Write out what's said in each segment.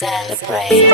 Celebrate.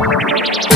Celebrate.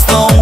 Stone.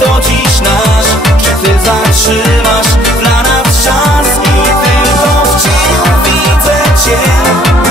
to dziś nasz. Czy ty zatrzymasz dla nas czas? I tylko wciąż widzę cię.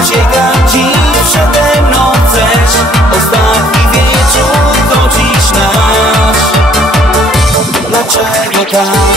Ucieka dziś przede mną też Ostatni wieczór to dziś nasz. Dlaczego tak?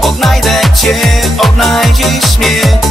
Odnajdę cię, odnajdziesz mnie.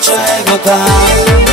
追个她。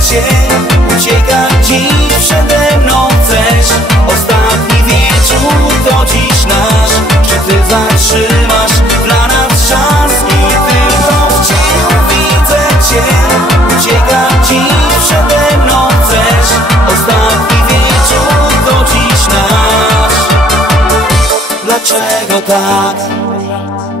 так.